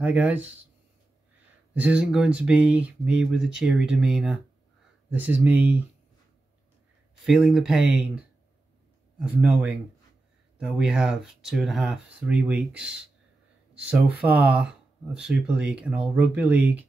Hi guys. This isn't going to be me with a cheery demeanour. This is me feeling the pain of knowing that we have two and a half, three weeks so far of Super League and all Rugby League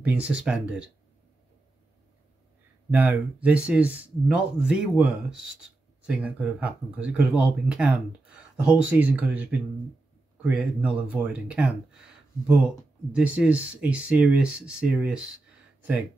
being suspended. Now, this is not the worst thing that could have happened because it could have all been canned. The whole season could have just been created null and void and canned. But this is a serious, serious thing.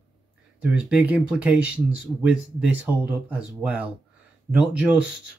There is big implications with this hold up as well. Not just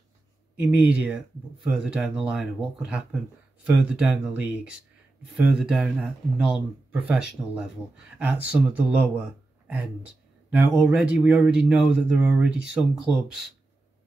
immediate, but further down the line of what could happen further down the leagues, further down at non-professional level, at some of the lower end. Now already we already know that there are already some clubs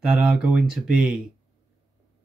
that are going to be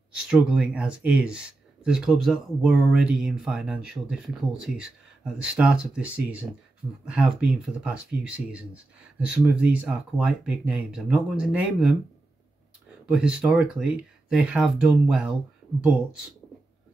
struggling as is. There's clubs that were already in financial difficulties at the start of this season, have been for the past few seasons. And some of these are quite big names. I'm not going to name them, but historically they have done well, but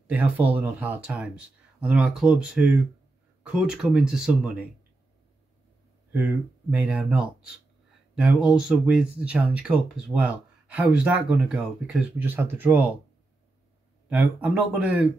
they have fallen on hard times. And there are clubs who could come into some money who may now not. Now, also with the Challenge Cup as well, how is that going to go? Because we just had the draw. Now, I'm not going to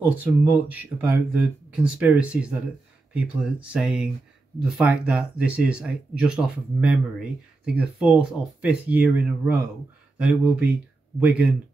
utter much about the conspiracies that people are saying, the fact that this is a, just off of memory, I think the fourth or fifth year in a row that it will be Wigan,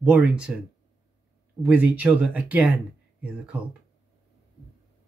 Warrington with each other again in the Cup.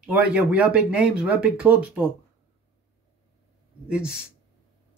All right, yeah, we are big names, we are big clubs, but it's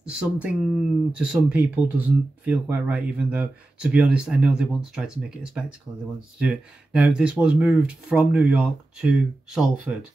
something to some people doesn't feel quite right, even though, to be honest, I know they want to try to make it a spectacle they want to do it. Now, this was moved from New York to Salford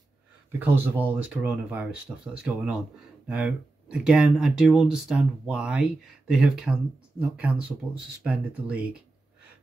because of all this coronavirus stuff that's going on. Now, again, I do understand why they have can not cancelled but suspended the league,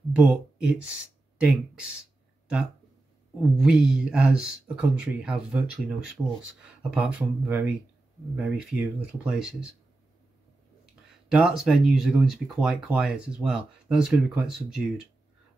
but it stinks that we as a country have virtually no sports apart from very, very few little places. Darts venues are going to be quite quiet as well. That's going to be quite subdued.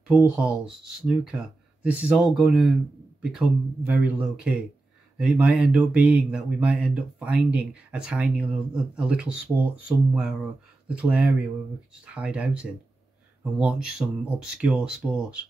Pool halls, snooker, this is all going to become very low key. It might end up being that we might end up finding a tiny little, a, a little sport somewhere or a little area where we just hide out in and watch some obscure sport.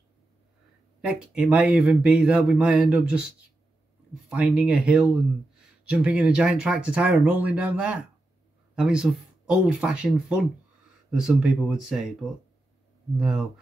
Heck, it might even be that we might end up just finding a hill and jumping in a giant tractor tire and rolling down that. Having some old fashioned fun, as some people would say, but no.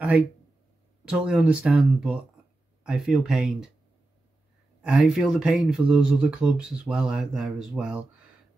I totally understand, but I feel pained. I feel the pain for those other clubs as well out there as well,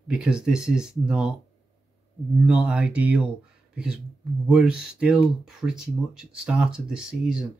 because this is not not ideal because we're still pretty much at the start of this season.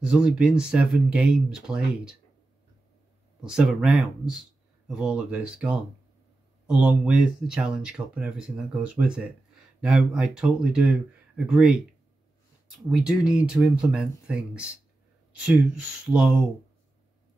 There's only been seven games played. Well, seven rounds of all of this gone along with the Challenge Cup and everything that goes with it. Now, I totally do agree. We do need to implement things to slow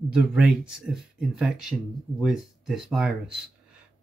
the rate of infection with this virus,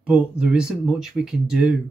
but there isn't much we can do.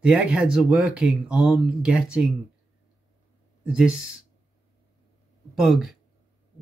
The eggheads are working on getting this bug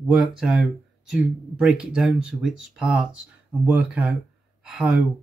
worked out to break it down to its parts and work out how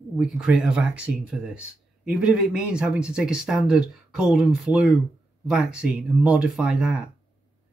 we can create a vaccine for this. Even if it means having to take a standard cold and flu vaccine and modify that.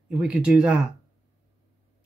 If we could do that.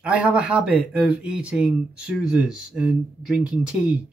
I have a habit of eating soothers and drinking tea.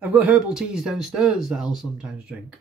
I've got herbal teas downstairs that I'll sometimes drink.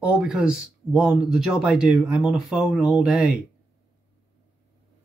All because, one, the job I do, I'm on a phone all day.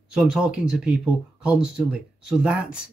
So I'm talking to people constantly. So that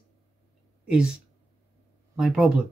is my problem.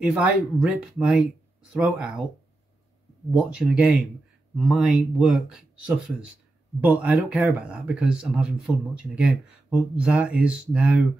If I rip my throat out watching a game, my work suffers. But I don't care about that because I'm having fun watching a game. Well, that is now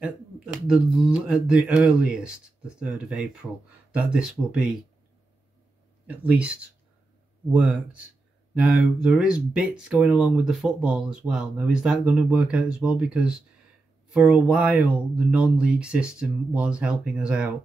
at the at the earliest, the third of April, that this will be at least worked. Now there is bits going along with the football as well. Now is that going to work out as well? Because for a while the non-league system was helping us out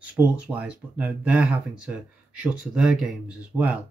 sports wise but now they're having to shutter their games as well.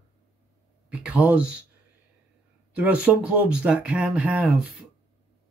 Because there are some clubs that can have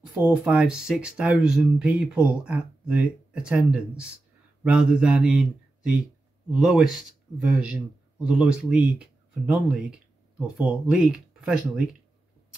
four, five, six thousand people at the attendance rather than in the lowest version or the lowest league for non-league or for league, professional league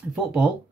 in football,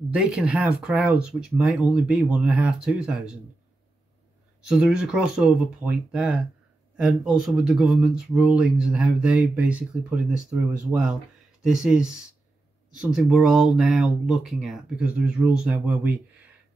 they can have crowds which might only be one and a half, two thousand. So there is a crossover point there. And also with the government's rulings and how they basically putting this through as well. This is something we're all now looking at because there's rules now where we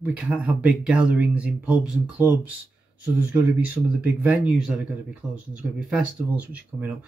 we can't have big gatherings in pubs and clubs. So there's going to be some of the big venues that are going to be closed, and there's going to be festivals which are coming up.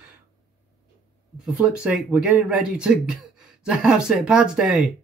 For flip's sake, we're getting ready to to have St. Pad's Day.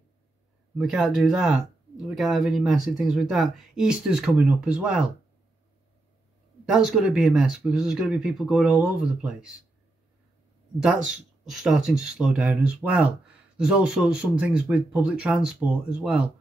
We can't do that. We can't have any massive things with that. Easter's coming up as well. That's going to be a mess because there's going to be people going all over the place. That's starting to slow down as well. There's also some things with public transport as well.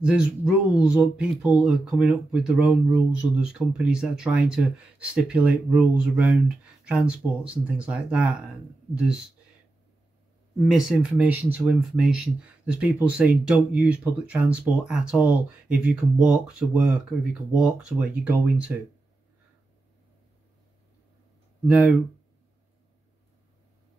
There's rules or people are coming up with their own rules and there's companies that are trying to stipulate rules around transports and things like that. And there's misinformation to information. There's people saying don't use public transport at all if you can walk to work or if you can walk to where you're going to. No,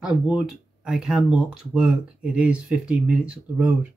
I would I can walk to work. It is 15 minutes up the road.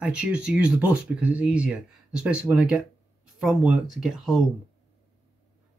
I choose to use the bus because it's easier, especially when I get from work to get home.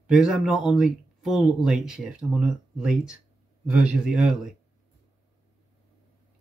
Because I'm not on the full late shift, I'm on a late version of the early.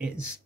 It's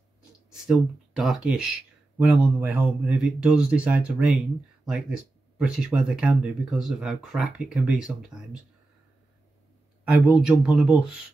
still darkish when I'm on the way home, and if it does decide to rain, like this British weather can do because of how crap it can be sometimes, I will jump on a bus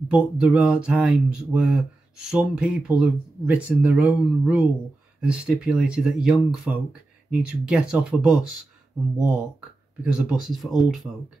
but there are times where some people have written their own rule and stipulated that young folk need to get off a bus and walk because the bus is for old folk.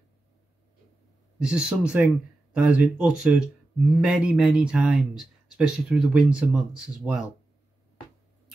This is something that has been uttered many, many times, especially through the winter months as well.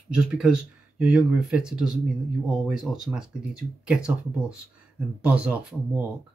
Just because you're younger and fitter doesn't mean that you always automatically need to get off a bus and buzz off and walk.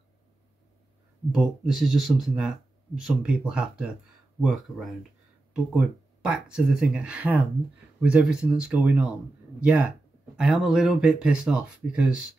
But this is just something that some people have to work around. But going back to the thing at hand, with everything that's going on, yeah, I am a little bit pissed off because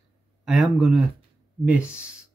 I am gonna miss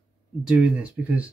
doing this because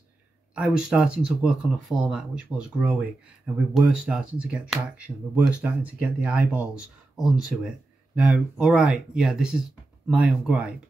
I was starting to work on a format which was growing and we were starting to get traction. We were starting to get the eyeballs onto it. Now, alright, yeah, this is my own gripe.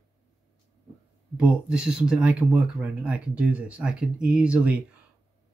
But this is something I can work around and I can do this. I can easily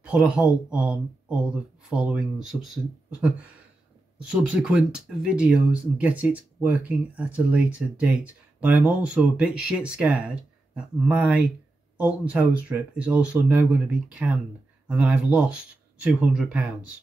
put a halt on all the following subsequent videos and get it working at a later date. But I'm also a bit shit scared that my Alton Towers trip is also now going to be canned and that I've lost £200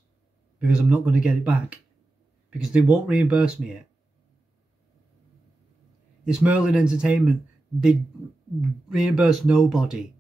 because I'm not going to get it back because they won't reimburse me it. It's Merlin Entertainment. They reimburse nobody.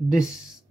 this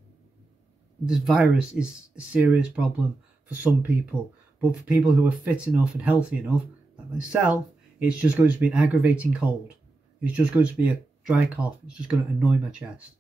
this virus is a serious problem for some people, but for people who are fit enough and healthy enough, like myself, it's just going to be an aggravating cold. It's just going to be a dry cough. It's just going to annoy my chest.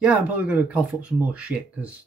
Yeah, I'm probably going to cough up some more shit because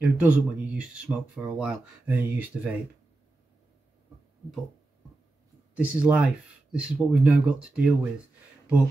it doesn't when you used to smoke for a while and you used to vape. But this is life. This is what we've now got to deal with. But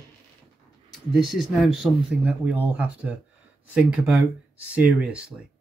this is now something that we all have to think about seriously.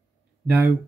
Now,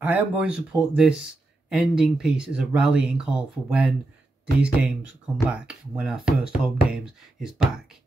I am going to put this ending piece as a rallying call for when these games come back and when our first home games is back.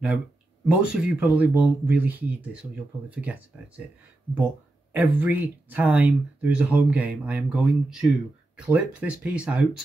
Now, most of you probably won't really heed this or you'll probably forget about it, but every time there is a home game, I am going to clip this piece out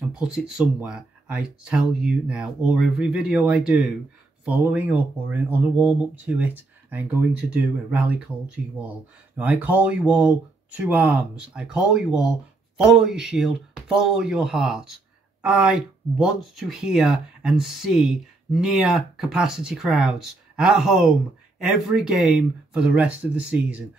and put it somewhere. I tell you now, or every video I do, following up or in, on a warm up to it, I'm going to do a rally call to you all. Now, I call you all to arms. I call you all, follow your shield, follow your heart. I want to hear and see near capacity crowds at home every game for the rest of the season.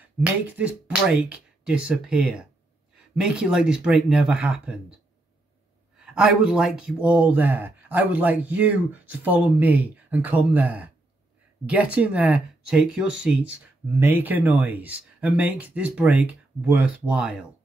Make this break disappear. Make it like this break never happened. I would like you all there. I would like you to follow me and come there. Get in there, take your seats, make a noise, and make this break worthwhile.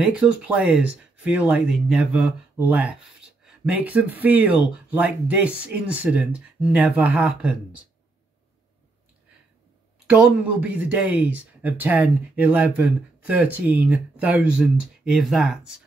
Make those players feel like they never left. Make them feel like this incident never happened. Gone will be the days of 10, 11, 13,000, if that.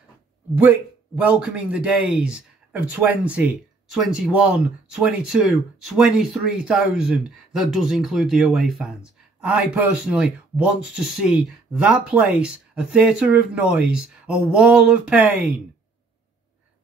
We're welcoming the days of 20, 21, 22, 23,000. That does include the away fans. I personally want to see that place a theatre of noise, a wall of pain.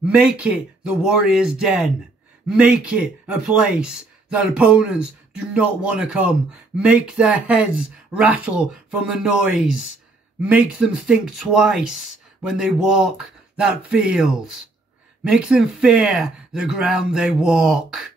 Make it the Warriors' Den. Make it a place that opponents do not want to come. Make their heads rattle from the noise. Make them think twice when they walk that field. Make them fear the ground they walk.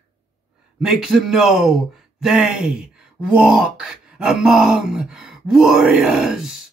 Make them know they walk among warriors.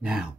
Now,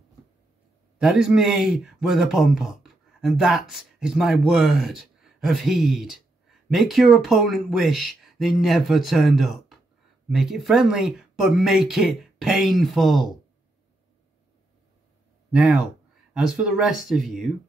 that is me with a pump up, and that is my word of heed. Make your opponent wish they never turned up. Make it friendly, but make it painful. Now, as for the rest of you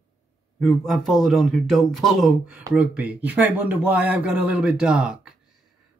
who have followed on who don't follow rugby, you might wonder why I've gone a little bit dark.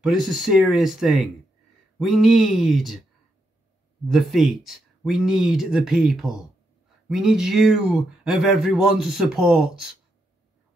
But it's a serious thing. We need the feet. We need the people. We need you of everyone to support.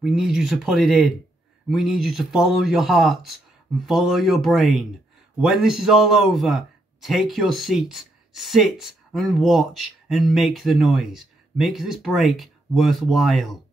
We need you to put it in. And we need you to follow your heart and follow your brain. When this is all over, take your seat, sit and watch and make the noise. Make this break worthwhile.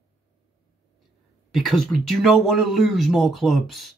Because we do not want to lose more clubs.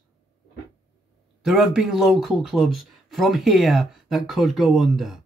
There have been local clubs from here that could go under.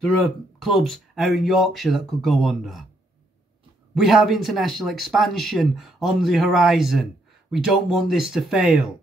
There are clubs out in Yorkshire that could go under. We have international expansion on the horizon. We don't want this to fail.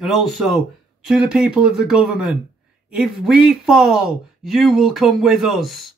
And also, to the people of the government, if we fall, you will come with us.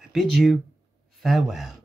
I bid you farewell.